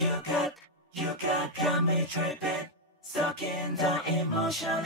You got, you got, got me tripping, stuck in the emotion.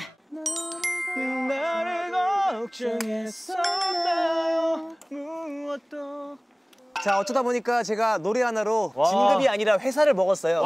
나를 걱정했었나요 무엇도 자 어쩌다 보니까 제가 노래 하나로 진급이 아니라 회사를 먹었어요.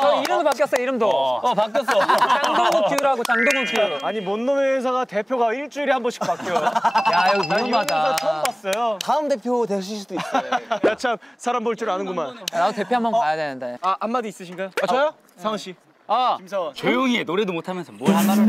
저 이름도 바뀌었어 이름도. 어 바뀌었어. 장동욱 듀라고 장동욱 듀. 아니 못놈의 회사가 대표가 일주일에 한 번씩 바뀌어요 야 이거 회사 처음 위험하다. 봤어요 다음 대표 되실 수도 있어요. 야참 사람 볼 줄 아는구만 나도 대표 한번 가야 되는데. 아 한마디 있으신가요? 아 저요? 상원 씨아 김사원 조용히 해 노래도 못하면서 뭘 한마를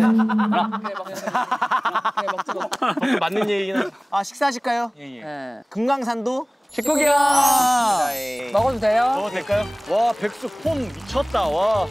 해 맞는 얘기는 아 식사하실까요? 예. 금강산도 식국이야. 네. 먹어도 돼요? 먹어도 될까요? 와 백수 폼 미쳤다. 와.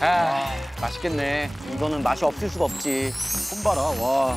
아 맛있겠네. 이거는 맛이 없을 수가 없지. 폼 봐라 와.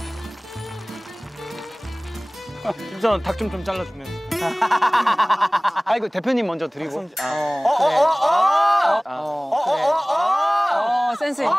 김사원 닭좀 좀 잘라주면. 아 이거 대표님 먼저 드리고. 어, 그래. 어, 그래. 어, 센스 있네.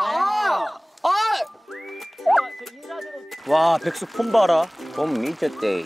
와 백수 폼 봐라. 봄 미쳤대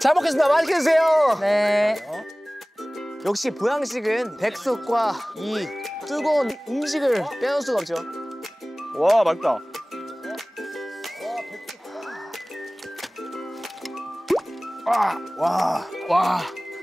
잘 먹겠습니다. 맛있게 드세요. 네. 역시 보양식은 백숙과 이 뜨거운 음식을 빼놓을 수가 없죠. 와 맛있다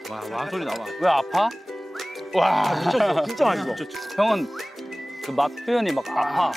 와와 소리 나와 왜 아파? 와 미쳤어 진짜 맛있어 형은 그 맛 표현이 막 아파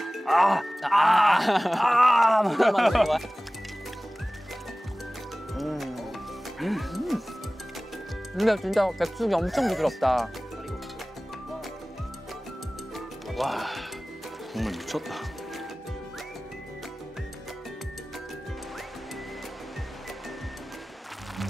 근데 진짜 백숙이 엄청 부드럽다. 정말 미쳤다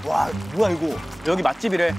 와 뭐야 이거? 여기 맛집이래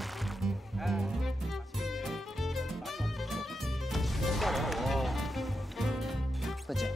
그치?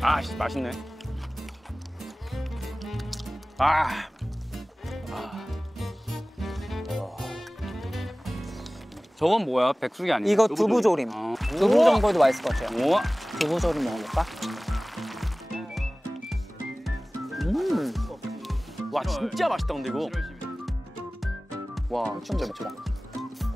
아 씨, 맛있네 아 저건 뭐야? 백숙이 아니야? 이거 두부조림. 어. 두부 정도도 맛있을 것 같아요. 우와 두부조림 먹어볼까? 와 진짜 맛있다 근데 이거 와 진짜 미쳤다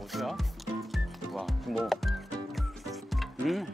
어디야? 와 뭐. 음.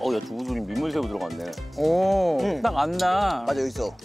어야 두부조림 민물새우 들어갔네 오, 음. 딱 안다. 맞아 여기 있어.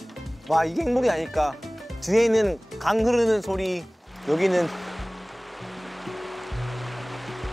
와 이게 행복이 아닐까. 뒤에는 강 흐르는 소리, 여기는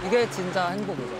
이게 진짜 행복이죠.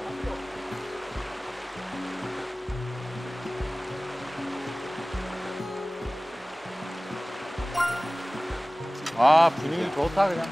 아 분위기 좋다 그냥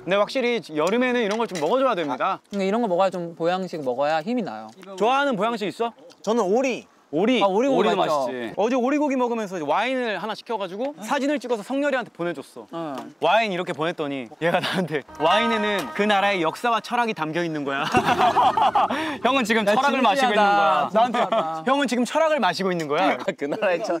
근데 확실히 여름에는 이런 걸 좀 먹어줘야 됩니다 근데 이런 거 먹어야 좀 보양식 먹어야 힘이 나요. 좋아하는 보양식 있어? 저는 오리. 오리 아, 오리고기 오리도 맛있죠. 맛있지 어제 오리고기 먹으면서 이제 와인을 하나 시켜가지고 사진을 찍어서 성렬이한테 보내줬어 응. 와인 이렇게 보냈더니 얘가 나한테 와인에는 그 나라의 역사와 철학이 담겨 있는 거야 형은 지금 야, 철학을 마시고 있는 거야. 나한테. 형은 지금 철학을 마시고 있는 거야 그 나라의 천.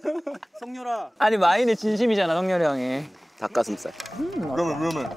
아니 마인의 진심이잖아 성렬이 형이. 닭가슴살. 그러면 그러면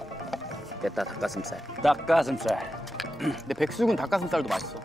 됐다 닭가슴살. 닭가슴살 근데 백숙은 닭가슴살도 맛있어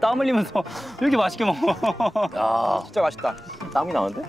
땀 흘리면서 이렇게 맛있게 먹어 야 진짜 맛있다 땀이 나는데?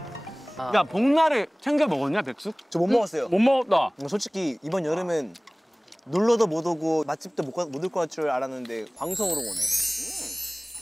야 복날에 챙겨 먹었냐 백숙? 저 못 먹었어요. 못 먹었다 뭐 솔직히 이번 여름은 놀러도 못 오고 맛집도 못올 것줄 알았는데 방송으로 오네.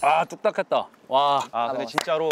아 뚝딱했다 와 아 근데 먹었어. 진짜로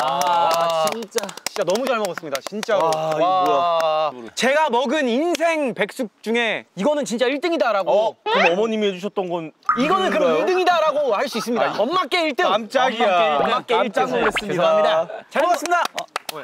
아, 진짜. 진짜 너무 잘 먹었습니다 진짜로. 와, 이거 뭐야? 제가 먹은 인생 백숙 중에 이거는 진짜 1등이다라고 어? 그럼 어머님이 해주셨던 건 이거는 그럼 이건가요? 2등이다라고 할 수 있습니다. 엄마께 1등. 깜짝이야. 엄마께 1등. 깜짝 놀랐습니다. 죄송합니다. 잘 먹었습니다.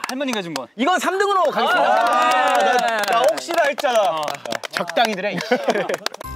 할머니가 준 건. 이건 3등으로 가겠습니다. 아, 나, 나 혹시나 했잖아. 적당히들해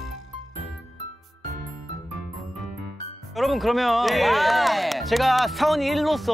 여러분 그러면 네. 제가 사원이 1로서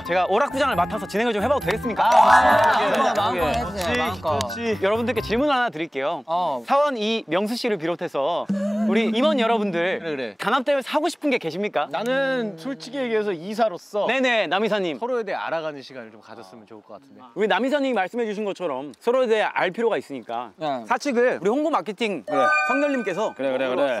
제가 오락부장을 맡아서 진행을 좀 해봐도 되겠습니까? 아, 마음껏 해주세요. 그렇지 마음껏. 그렇지 여러분들께 질문 하나 드릴게요. 어. 사원 이 명수 씨를 비롯해서 우리 임원 여러분들 그래, 그래. 단합대회에서 하고 싶은 게 계십니까? 나는 솔직히 얘기해서 이사로서 네네 남이사님. 서로에 대해 알아가는 시간을 좀 가졌으면 좋을 것 같은데 우리 남이사님이 말씀해 주신 것처럼 서로에 대해 알 필요가 있으니까 네. 사측을 우리 홍보 마케팅 성렬님께서 그래 그래 그래.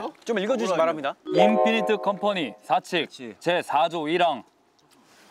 좀 읽어주시기 바랍니다. 인피니트 컴퍼니 사측 제 4조 1항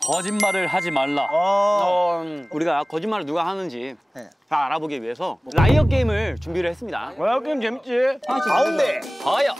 거짓말을 하지 말라. 어. 어, 우리가 거짓말을 누가 하는지 네. 잘 알아보기 위해서 liar game을 준비를 했습니다. 뭐야 게임 재밌지? 가운데. 가야.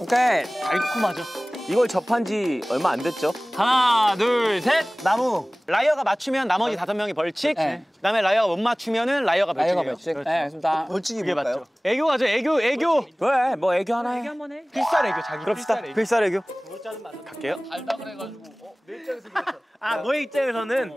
오케이. 달콤하죠. 이걸 접한 지 얼마 안 됐죠? 하나, 둘, 셋. 나무. liar가 맞추면 나머지 다섯 명이 벌칙. 네. 그다음에 liar가 못 맞추면은 liar가 liar가 벌칙이에요. 벌칙. 네, 알겠습니다. 벌칙이 그게 뭘까요? 맞죠. 애교 가죠. 애교 애교. 왜? 뭐 애교 하나 해. 필살 애교 자기 그럽시다. 필살 애교. 필살 애교. 갈게요. 아 너의 입장에서는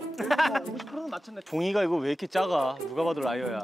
종이가 이거 왜 이렇게 작아? 누가 봐도 라이어야.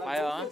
과연.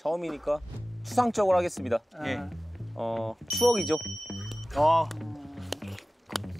처음이니까 추상적으로 하겠습니다. 예. 어 추억이죠. 어.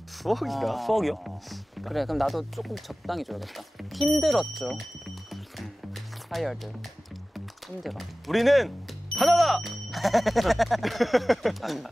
추억이야. 추억이요? 그래, 그럼 나도 조금 적당히 줘야겠다. 힘들었죠. 하이얼드. 힘들어. 우리는 하나다.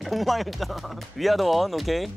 정말 일단. 위아더 원 오케이.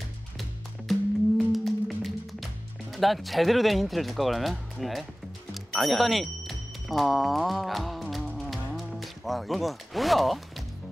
난 제대로 된 힌트를 줄까 그러면? 네. 아니 아니. 소단이 와 이거. 뭐야?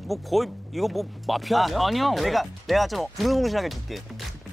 뭐 거의 이거 뭐 마피아 아니야? 아 니야. 왜? 내가 내가 좀 두루뭉실하게 줄게.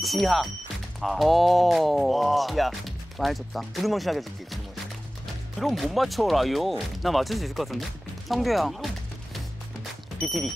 지하. 오. 지하. 말 좋다. 두루뭉실하게 줄게. 두루뭉실. 이러면 못 맞춰 라이오. 나 맞출 수 있을 것 같은데. 성규 형. BTD.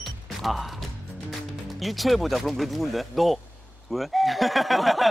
유추해 보자. 그럼 왜 누군데? 너. 왜?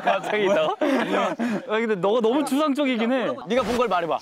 갑자기 너. 아 근데 너가 너무 추상적이긴 해. 네가 본 걸 말해봐.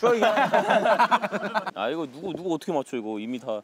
아 이거 누구 누구 어떻게 맞춰 이거 이미 다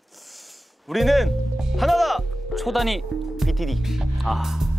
우리는 하나다. 초단이 BTD.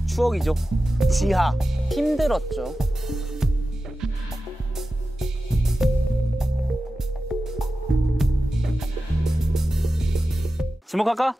추억이죠. 지하. 힘들었죠. 지목할까?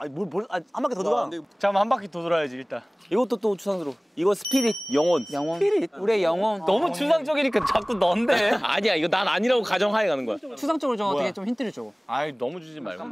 아니 뭘뭘한 바퀴 더 돌아. 잠깐 한 바퀴 더 돌아야지 일단. 이것도 또 추상으로. 이거 스피릿 영혼. 영혼. 우리의 영혼. 너무 추상적이니까 자꾸 넌데. 아니야 이거 난 아니라고 가정하에 가는 거야. 추상적으로 좀 어떻게? 좀 힌트를 줘. 아이 너무 주지 말고.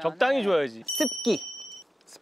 적당히 줘야지. 습기.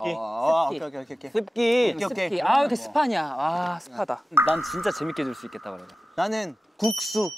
아, 아, 습기. 오케이 오케이 오케이 오케이. 습기. 오케이, 오케이. 습기. 아 이렇게 습하냐. 아 습하다. 난 진짜 재밌게 줄수 있겠다 그래. 나는 국수.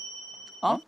어?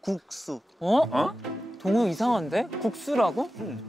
국수. 어? 어? 동우 이상한데? 국수라고?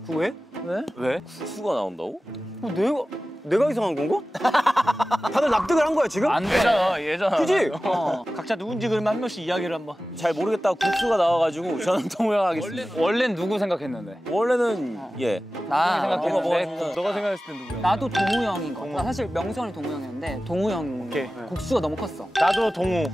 왜? 왜? 왜? 국수가 나온다고? 어, 내가 내가 이상한 건가? 다들 납득을 한 거야 지금? 안 되잖아 얘잖아. 그지? 어. 각자 누군지 그러면 한 명씩 이야기를 한번. 잘 모르겠다. 국수가 나와가지고 저는 동요하겠습니다. 원래는 누구 생각했는데? 원래는 예. 나 뭐가 뭐가 생각했는데 너가 생각했을 땐 누구야? 나도 동우 형인 거. 나 사실 명수 형이 동우 형이었는데 동우 형 오케이. 국수가 너무 컸어. 나도 동우.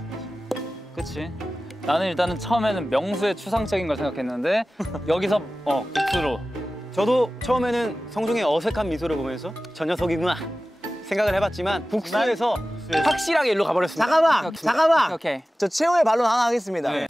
그치. 나는 일단은 처음에는 명수의 추상적인 걸 생각했는데 여기서 어 국수로 저도 처음에는 성종의 어색한 미소를 보면서 저 녀석이구나 생각을 해봤지만 국수에서 확실하게 일로 가버렸습니다. 잠깐만. 잠깐만. 오케이. 저 최후의 반론 하나 하겠습니다. 네.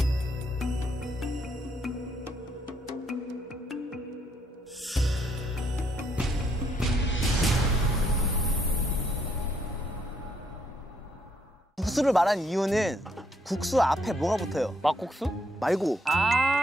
국수를 말한 이유는 국수 앞에 뭐가 붙어요? 막국수? 말고. 아.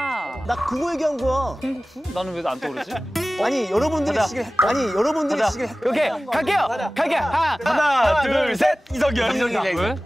나 그거 얘기한 거야. 콩국수? 나는 왜 안 떠오르지? 아니 여러분들이 가자. 지금 아니 여러분들이 가자. 지금 오케이 갈게요. 갈게. 하나, 하나, 둘, 셋. 이석열. 왜?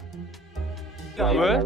왜?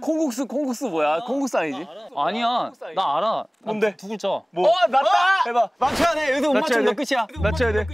콩국수 콩국수 뭐야? 콩국수 아니지? 아니야. 나 알아. 뭔데? 두 글자. 뭐? 어 맞다. 해봐. 맞춰야 돼. 여기서 못 맞춰야 맞추면 너 돼. 끝이야. 맞춰야 돼.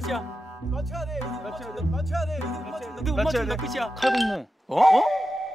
맞춰야 돼. 맞춰야 돼. 맞춰야 돼. 못 맞춰야 맞추면 너 돼. 끝이야. 칼군무.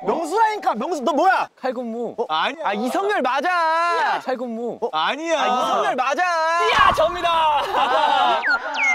명수라니까 명수 너 뭐야? 칼군무. 아니야. 아 이성열 맞아. 칼군무. 아니야. 아 이성열 맞아. 야 접니다.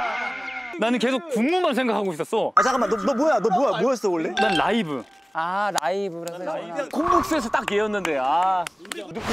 나는 계속 군무만 생각하고 있었어. 아 잠깐만 너, 너 뭐야? 너 뭐야? 뭐였어 원래? 난 라이브. 아 라이브라서. 콩국수에서 딱 얘였는데 아.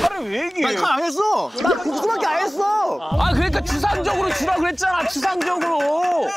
칼을 왜 얘기해? 나칼안 했어. 나 국수밖에 안 했어. 아 그러니까 추상적으로 주라 그랬잖아. 추상적으로.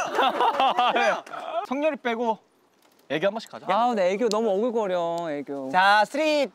성렬이 빼고 얘기 한 번씩 가자. 아 근데 애교 너무 오글거려 애교. 자, 3, 2, 1.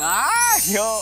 아, 여.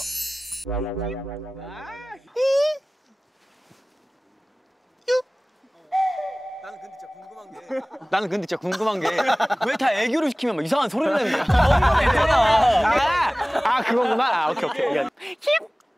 나는 근데 진짜 궁금한 게 왜 다 애교를 시키면 막 이상한 소리를 내는 거야? 아, 아 그거구나. 아, 오케이 오케이. 야,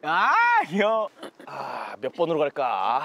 아, 여. 아, 몇 번으로 갈까?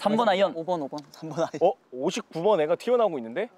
3번 아이언. 5번 5번. 3번 아니. 어? 59번 애가 튀어나오고 있는데?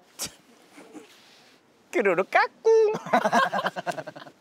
끄르르 까꿍.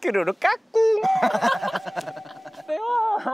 끄르르 까꿍.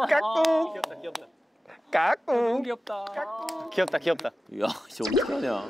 까꿍. 까꿍. 귀엽다. 귀엽다 귀엽다. 야, 씨 어떻게 하냐?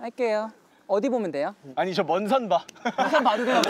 할게요. 어디 보면 돼요? 아니 저 먼산 봐. 우선 봐도 돼요.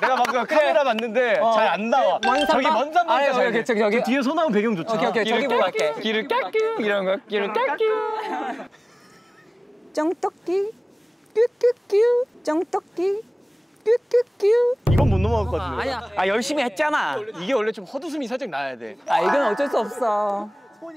내가 방금 카메라 봤는데 잘안 나와. 먼산 저기 봐? 먼산 아니, 보니까 잘 여기, 돼. 저기, 저기. 저 뒤에 소 나온 배경 좋잖아. 오케이 오케이 저기 보고 갈게. 길을 까꿍 이런 거. 길을 까꿍. 쩡떡기 뀨뀨뀨 쩡떡기 뀨뀨뀨 이건 못 넘어갈 것 아, 같은데. 아니야. 아 열심히 했잖아. 이게 원래 좀 헛웃음이 살짝 나야 돼. 아 이건 어쩔 수 없어.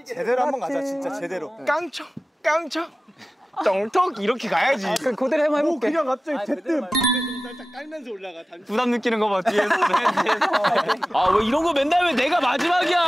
제대로 한번 가자 진짜 제대로. 깡총 깡총 쩡톡 이렇게 가야지. 그 그대로 한번 해볼게. 갑자기 대뜸 살짝 깔면서 올라가. 단... 부담 느끼는 거봐 뒤에서. 아, 왜 이런 거 맨날 왜 내가 마지막이야?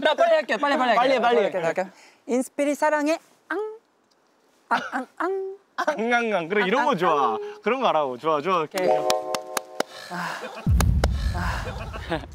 나 빨리 할게. 빨리 빨리 할게. 빨리, 빨리. 할게, 할게. 인스피리 사랑해. 앙. 앙앙앙. 앙앙앙 그래 이런 거 좋아. 그런 거 알아고 좋아 좋아.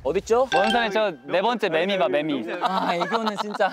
어딨죠? 원산에 저 네 번째 매미 봐 매미. 아 이거는 진짜.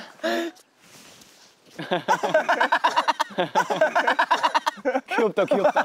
귀엽다 귀엽다.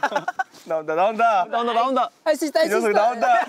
나온다 나온다. 나온다 나온다. 할 수 있다 할이수 있다. 나온다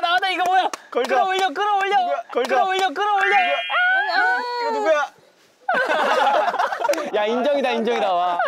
나왔다. 이거 뭐야? 걸자. 끌어올려, 끌어올려. 걸자. 끌어올려, 끌어올려. 이거 누구야? 야 인정이다 인정이다 와.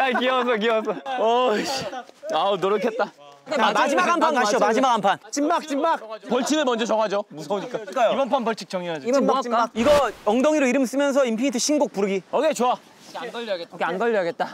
야 귀여웠어 귀여웠어. 어이씨. 아우, 노력했다. 마지막 한 판 가시죠 마지막 한 판. 찐막 찐막. 벌칙을 먼저 정하죠. 무서우니까. 이번 판 벌칙 정해야지. 이번 뭐 할까? 찐막. 이거 엉덩이로 이름 쓰면서 인피니트 신곡 부르기. 오케이, 좋아. 안 걸려야겠다. 오케이 안 걸려야겠다.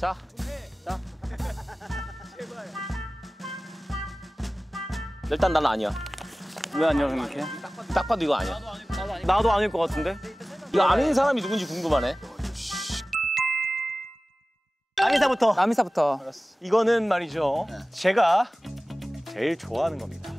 자. 일단 난 아니야. 왜 아니라고 생각해? 딱 봐도 이거 아니야. 나도 아닐 것 같은데. 이거 아는 사람이 누군지 궁금하네. 남이사부터. 남이사부터. 이거는 말이죠. 제가 제일 좋아하는 겁니다.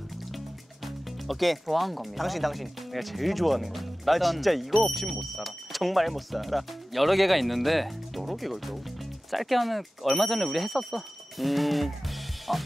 오케이. 좋아한 겁니다. 당신 당신. 내가 제일 좋아하는 거야. 나 진짜 이거 없이는 못 살아. 정말 못 살아. 여러 개가 있는데 여러 개가 있다고? 짧게 하는 얼마 전에 우리 했었어. 음.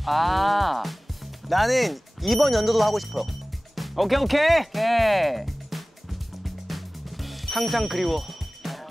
아. 나는 이번 연도도 하고 싶어요. 오케이 오케이. 오케이. 항상 그리워.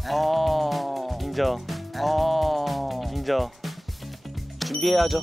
어. 인정. 어. 인정. 준비해야죠.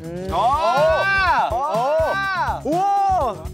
음. 아! 아! 우와!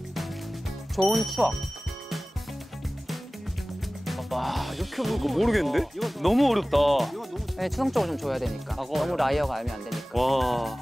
좋은 추억. 이렇게 보니까 모르겠는데? 너무 어렵다. 네, 추상적으로 좀 줘야 되니까. 너무 라이어가 알면 안 되니까. 와.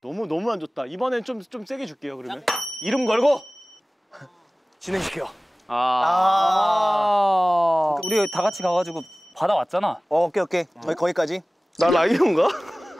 너무 너무 안 좋다. 이번엔 좀 좀 세게 줄게요. 그러면 이름 걸고 진행시켜. 아. 아. 우리 다 같이 가가지고 받아왔잖아. 어, 오케이 오케이. 거기 거기까지. 나 라이온가?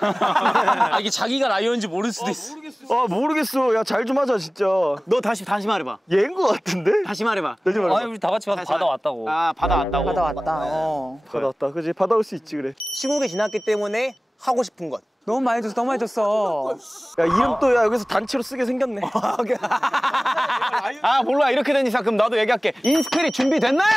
아, 이게 자기가 라이언인지 모를 수도 있어. 아 모르겠어. 야 잘 좀 하자 진짜. 너 다시 다시 말해봐. 얘인 거 같은데? 다시 말해봐. 너지 말고. 아니 우리 다 같이 가서 받아왔다고. 아 받아왔다고. 받아왔다. 어. 받아왔다. 그지? 받아올 수 있지 그래. 시국이 지났기 때문에 하고 싶은 것. 너무 많이 줬어. 너무 많이 줬어. 야 이름 또야 여기서 단체로 쓰게 생겼네. 아 몰라 이렇게 된 이상 그럼 나도 얘기할게. 인스피리 준비됐나?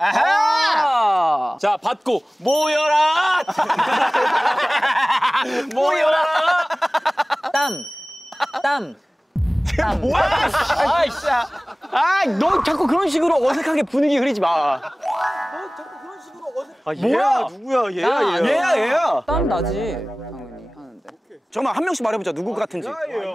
아. 자, 받고 모여라. 모여라. 땀. 땀. 땀. 아이씨. 아, 너 자꾸 그런 식으로 어색하게 분위기 흐리지 마. 아 얘야 누구야 얘야 나 얘야. 얘야 얘야. 땀 나지. 잠깐만 한 명씩 말해보자 누구 같은지.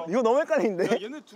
이거 너무 헷갈리는데.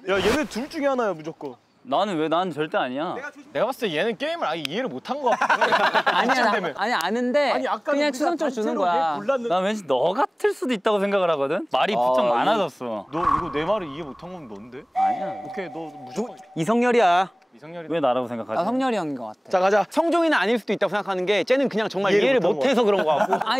야 얘네 둘 중에 하나야 무조건. 나는 왜 난 절대 아니야. 내가 봤을 때 얘는 게임을 아예 이해를 못한 거 같아. 아니야. 나. 아니 아는데 아니 그냥 추상적으로 주는 거야. 골랐는데. 난 왠지 너 같을 수도 있다고 생각을 하거든. 말이 부쩍 많아졌어. 너 이거 내 말을 이해 못한 건 뭔데? 아니야. 오케이 너 무조건 이성열이야. 이상렬이. 왜 나라고 나 생각하지? 성렬이 형인 것 같아. 자 가자. 성종이는 아닐 수도 있다고 생각하는 게 쟤는 그냥 정말 이해를 못해서 그런 거 같고. 아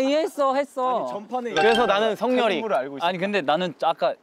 이해했어 했어. 전판에 그래서 나는 성렬이. 아니 근데 나는 아까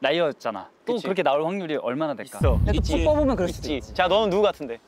라이어였잖아. 또 그치. 그렇게 나올 확률이 얼마나 될까? 있어. 근데 또 뽑으면 그럴 수도 있지. 자 너는 누구 같은데?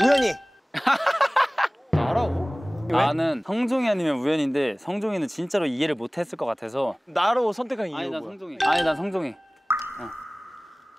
우연히. 나라고? 나는 성종이 아니면 우연인데 성종이는 진짜로 이해를 못했을 것 같아서. 나로 선택한 이유가 아니 난? 성종이. 아니 난 성종이.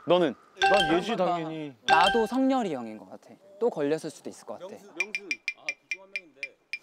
너는? 난 예지 당연히. 나도 성렬이 형인 것 같아. 또 걸렸을 수도 있을 것 같아.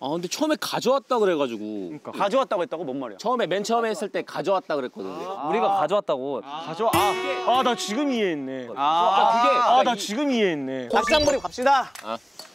아, 근데 처음에 가져왔다 그래가지고. 가져왔다고 했다고 뭔 말이야? 처음에 맨 처음에 했을 때 가져왔다 그랬거든. 우리가 가져왔다고. 가져와. 아, 아, 나 지금 이해했네. 아, 그게 아, 나 지금 이해했네. 버리고 갑시다.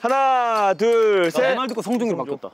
하나, 둘, 내 셋. 말 듣고 성종이로 바뀌었다.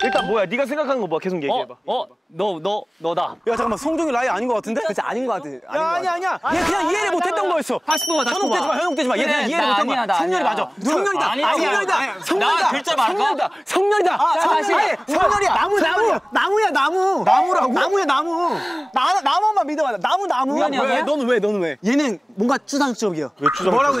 일단 뭐야? 네가 생각하는 거뭐 계속 얘기해봐. 어? 너 너 너다. 야 잠깐만 성종이 라이 아닌 것 같은데? 그치 아닌 것 같아. 야 아니야 아니야. 얘 그냥 이해를 못했던 거였어. 다시 뽑아 다시 현혹되지 마 현혹되지 마. 얘 그냥 이해를 나 못한 거야. 나 성렬이. 맞아. 성렬이다. 아니야, 아. 성렬이다. 성렬이다. 나 글자 말까? 성렬이다. 성렬이다. 아, 성렬이야. 성렬이야. 나무 나무. 나무야 나무. 나무라고? 나무야 나무. 나 나무만 믿어봐. 나무 나무. 아니야? 너는 왜? 너는 왜? 얘는 뭔가 추상적이야. 왜 추상? 뭐라고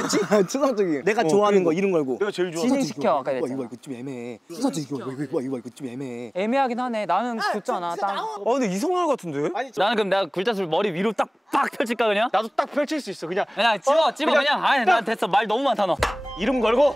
했지? 추상적이야. 내가 좋아하는 거 이름 걸고. 내가 제일 좋아. 진행시켜 아까 이거 그랬잖아. 이거 좀 애매해. 추상적 이거 이거 이거 이거 이거 좀 애매해. 애매하긴 하네. 나는 굳잖아. 땅. 어 근데 이성할 같은데? 나는 그럼 내가 글자 수를 머리 위로 딱빡 펼칠까 그냥? 나도 딱 펼칠 수 있어. 그냥 그냥 집어 어, 집어 그냥 그냥. 아니 나 됐어 말 너무 많다 너. 이름 걸고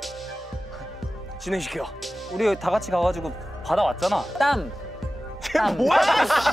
진행시켜. 우리 다 같이 가가지고 받아왔잖아. 땀.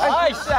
아이씨.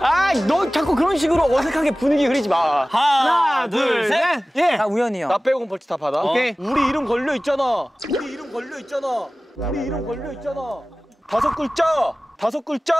아너 자꾸 그런 식으로 어색하게 분위기 흐리지 마. 하나 둘 셋. 예. 나 우연이야. 나 빼고는 벌칙 다 받아. 오케이. 우리 이름 걸려 있잖아. 우리 이름 걸려 있잖아. 우리 이름 걸려 있잖아. 다섯 글자. 다섯 글자.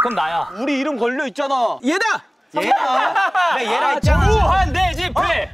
그럼 나야. 우리 이름 걸려 있잖아. 얘다. 얘다. 내가 얘라 했잖아. 무한대 집회.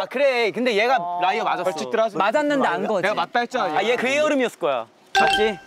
아 그래. 근데 얘가 liar 맞았어. 벌칙들 하세요. 맞았는데 안 거지. 내가 맞다 했잖아. 아 얘 그의 얼음이었을 거야. 맞지?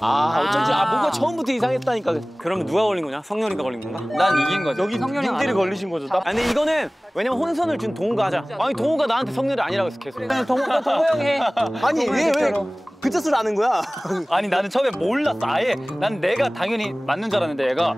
아, 어쩐지 아 뭔가 처음부터 이상했다니까. 그러면 누가 걸린 거냐? 성렬이가 걸린 건가? 난 이긴 거지. 여기 성렬이 님들이 안 걸리신 거죠. 나아 근데 이거는 왜냐면 혼선을 준 동우가 하자. 아니 동우가 나한테 성렬이 아니라고 했어 계속. 그냥 동우 너 동우 형이 해. 아니 얘왜 대표로. 글자 수를 아는 거야? 아니 나는 처음에 몰랐어 아예. 난 내가 당연히 맞는 줄 알았는데 얘가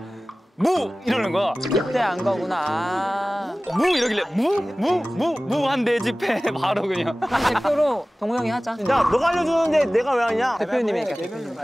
무 이러는 거야. 그때 안 거구나. 아. 무 이러길래 무 무 무 무한 대 집회 바로 그냥. 그럼 대표로 동호 형이 하자. 야 너가 알려주는데 내가 왜 하냐? 대표님이 얘기해. 대표님.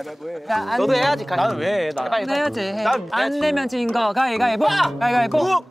야, 안 너도 해야지. 나는 왜 해? 나. 해야지. 해. 난안 내면 진 거 가위가위보. 가위가위보.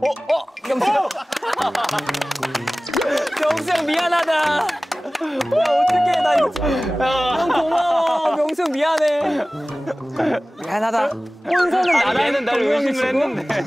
어, 어, 명수. 명수 형 미안하다. 야 어떡해 나 이거. 형 고마워. 명수 형 미안해. 미안하다. 혼선은 아니 나랑 얘는 형이 의심을 주고. 했는데.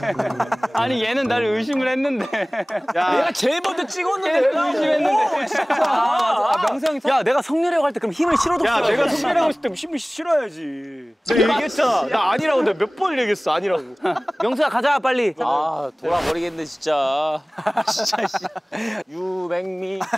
아니 얘는 날 의심을 했는데. 야, 내가 제일 먼저 찍었는데. 의심했는데. 아, 아, 명수 형이 야 내가 성렬이라고 할 때 그럼 힘을 실어줬어. 야, 내가 선배라고 했을 때 힘을 실어야지. 내가 얘기했잖아. 나 아니라고 내가 몇 번을 얘기했어. 아니라고. 명수야 가자 빨리. 아 돌아 버리겠네 진짜. 진짜 씨. 유백미.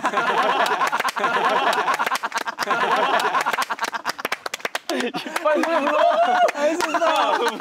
빨리 불러.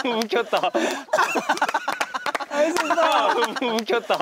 너무 웃겼다. 알겠습니다. 너무 웃겼다.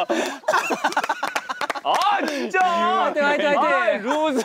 아, 진짜. 화이팅 화이팅 화이팅. 루즈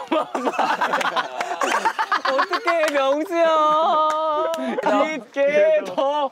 어떡해 명수 형. 깊게 더.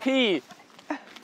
P.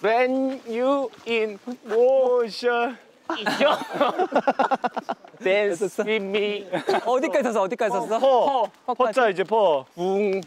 When you in motion. Dance with me. 어디까지 썼어 어디까지 썼어? 퍼. 퍼자 이제 퍼. 붕.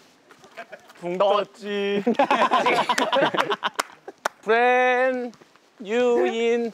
붕 떴지. When you in.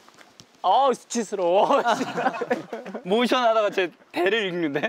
어 수치스러워. 모션 하다가 제 배를 읽는데.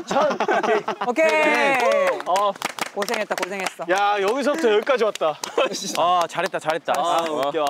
오케이. 어, 고생했다 고생했어. 야 여기서부터 여기까지 왔다. 아 잘했다 잘했다. 아 웃겨.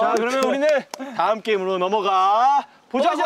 자 그러면 우리는 다음 게임으로 넘어가 보자죠.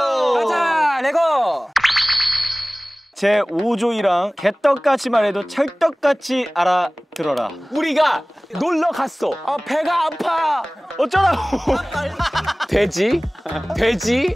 가자 레고. 제 5조이랑 개떡같이만 해도 찰떡같이 알아들어라. 우리가 놀러 갔어. 아 배가 아파. 어쩌라고? 돼지? 돼지?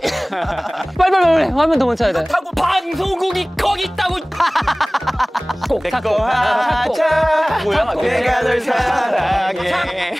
빨리 빨리 빨리 화면 더 멈춰야 돼. 하고 방송국이 거기 있다고. 꼭 찾고. 하자. 뭐야? 내가 널 사랑해.